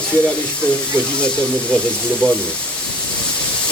Otwieraliśmy godzinę temu dworzec w Lubonie.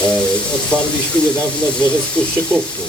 E, Otwarliśmy niedawno dworzec w Puszczykówku,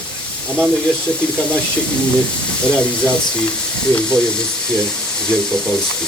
a mamy jeszcze kilkanaście innych realizacji w województwie wielkopolskim.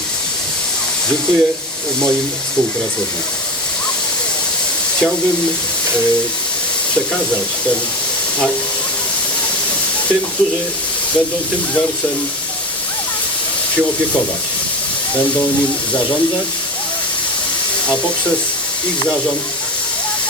Dziękuję moim współpracownikom. Chciałbym e, przekazać ten akt tym, którzy będą tym dworcem się opiekować. Będą nim zarządzać, a poprzez ich zarząd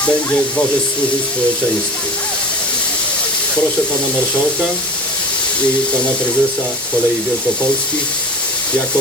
będzie dworzec służył społeczeństwu. Proszę pana marszałka i pana prezesa Kolei Wielkopolskich jako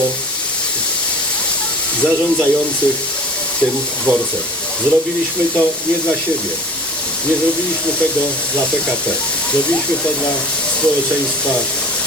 zarządzających tym dworcem. Zrobiliśmy to nie dla siebie. Nie zrobiliśmy tego dla PKP. Zrobiliśmy to dla społeczeństwa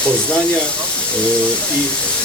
Poznania yy, i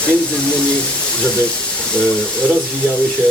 między innymi, żeby yy, rozwijały się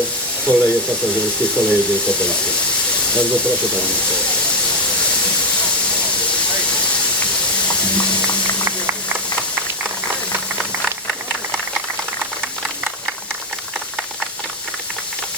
koleje pasażerskie, koleje wielkopolskie. Bardzo proszę Panie.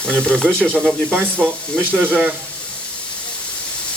Panie prezesie, szanowni państwo, myślę, że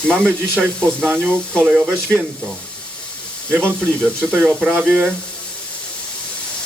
mamy dzisiaj w Poznaniu kolejowe święto. Niewątpliwie przy tej oprawie,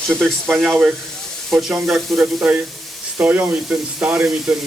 przy tych wspaniałych pociągach, które tutaj stoją i tym starym i tym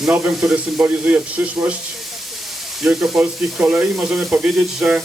nowym, który symbolizuje przyszłość wielkopolskich kolei, możemy powiedzieć, że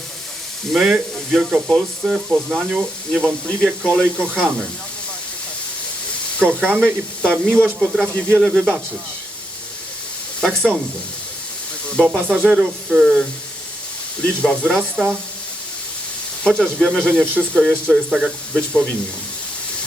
my w Wielkopolsce, w Poznaniu niewątpliwie kolej kochamy kochamy i ta miłość potrafi wiele wybaczyć. Tak sądzę. Bo pasażerów y, liczba wzrasta, chociaż wiemy, że nie wszystko jeszcze jest tak, jak być powinno.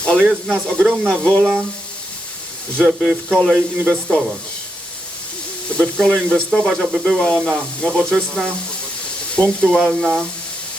Ale jest w nas ogromna wola, żeby w kolej inwestować. Żeby w kolej inwestować, aby była ona nowoczesna, punktualna,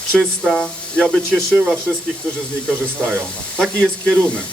czysta i aby cieszyła wszystkich, którzy z niej korzystają. Taki jest kierunek.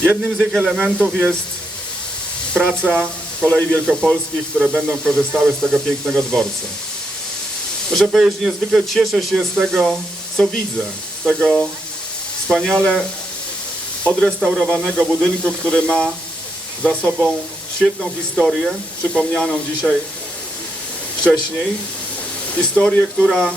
Jednym z ich elementów jest praca kolei wielkopolskich, które będą korzystały z tego pięknego dworca. Muszę powiedzieć, niezwykle cieszę się z tego, co widzę, z tego wspaniale odrestaurowanego budynku, który ma za sobą świetną historię, przypomnianą dzisiaj wcześniej. Historię, która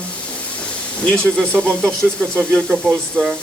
niesie ze sobą to wszystko, co w Wielkopolsce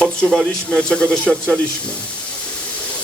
odczuwaliśmy, czego doświadczaliśmy.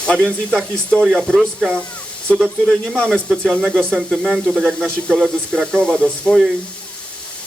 A więc i ta historia pruska, co do której nie mamy specjalnego sentymentu, tak jak nasi koledzy z Krakowa do swojej,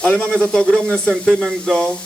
ale mamy za to ogromny sentyment do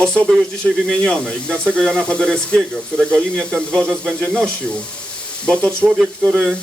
osoby już dzisiaj wymienionej, Ignacego Jana Paderewskiego, którego imię ten dworzec będzie nosił, bo to człowiek, który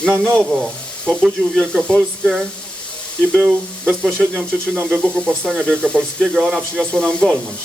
na nowo pobudził Wielkopolskę i był bezpośrednią przyczyną wybuchu Powstania Wielkopolskiego. Ona przyniosła nam wolność.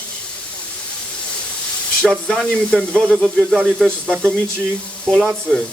W ślad za nim ten dworzec odwiedzali też znakomici Polacy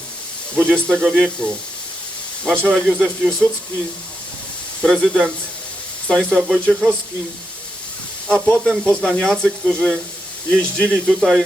XX wieku. Marszałek Józef Piłsudski, prezydent Stanisław Wojciechowski, a potem poznaniacy, którzy jeździli tutaj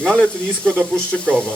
na letnisko do Puszczykowa.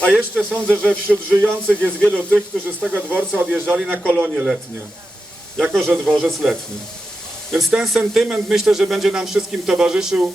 A jeszcze sądzę, że wśród żyjących jest wielu tych, którzy z tego dworca odjeżdżali na kolonie letnie, jako że dworzec letni. Więc ten sentyment myślę, że będzie nam wszystkim towarzyszył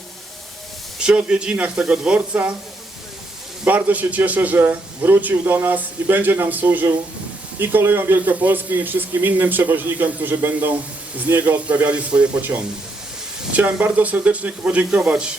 przy odwiedzinach tego dworca. Bardzo się cieszę, że wrócił do nas i będzie nam służył i kolejom wielkopolskim i wszystkim innym przewoźnikom, którzy będą z niego odprawiali swoje pociągi. Chciałem bardzo serdecznie podziękować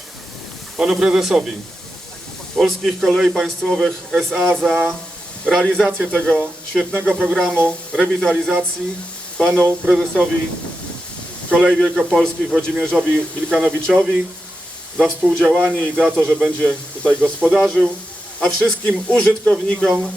panu prezesowi Polskich Kolei Państwowych SA za realizację tego świetnego programu rewitalizacji, panu prezesowi Kolei Wielkopolskich Włodzimierzowi Wilkanowiczowi za współdziałanie i za to, że będzie tutaj gospodarzył, a wszystkim użytkownikom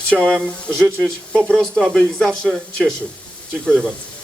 chciałem życzyć po prostu, aby ich zawsze cieszył. Dziękuję bardzo.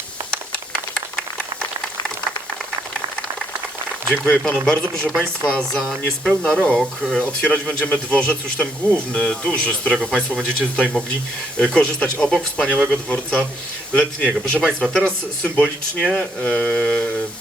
Dziękuję panu bardzo. Proszę państwa, za niespełna rok e, otwierać będziemy dworzec już ten główny, duży, z którego państwo będziecie tutaj mogli e, korzystać obok wspaniałego dworca letniego. Proszę państwa, teraz symbolicznie e,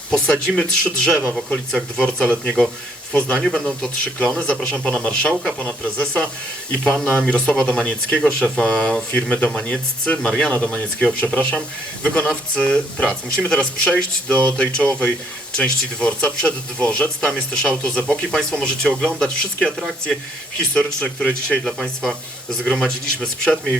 posadzimy trzy drzewa w okolicach dworca letniego Poznaniu. Będą to trzy klony. Zapraszam pana marszałka, pana prezesa i pana Mirosława Domanieckiego, szefa firmy Domanieccy, Mariana Domanieckiego, przepraszam, wykonawcy prac. Musimy teraz przejść do tej czołowej części dworca, przed dworzec. Tam jest też auto z epoki. Państwo możecie oglądać wszystkie atrakcje historyczne, które dzisiaj dla Państwa zgromadziliśmy sprzed mniej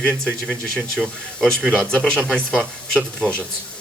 więcej 98 lat. Zapraszam Państwa przed dworzec.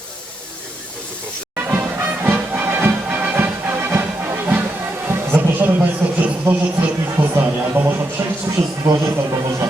Przez dworzec, albo można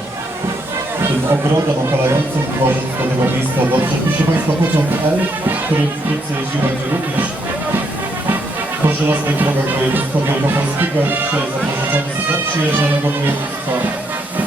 tym ogrodem okalającym dworzec do tego miejsca dotrzeć. Proszę Państwa, pociąg L, który wkrótce jeździ będzie również po żelaznych drogach województwa wielkopolskiego, jak dzisiaj zapożyczony z zaprzyjaźnionego województwa.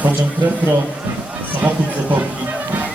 Pociąg Repro, samochód z epoki,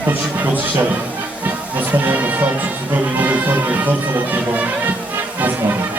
to wszystko dzisiaj na wspaniałym otwarciu zupełnie nowej formie dworca letniego Poznania. Tam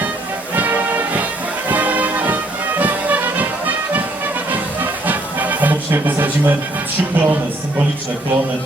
dzisiaj wysadzimy trzy klony, symboliczne klony,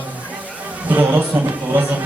które rosną razem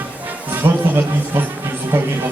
z dworcem letnim w zupełnie innej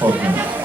formie.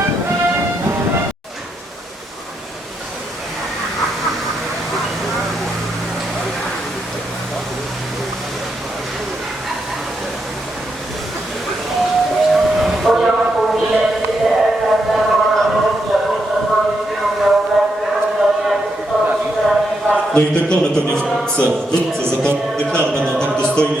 No i te klony pewnie wkrótce, wkrótce zapewne klan będą tak dostojnie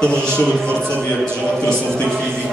towarzyszyły dworcowi jak drzewa, które są w tej chwili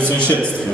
w sąsiedztwie.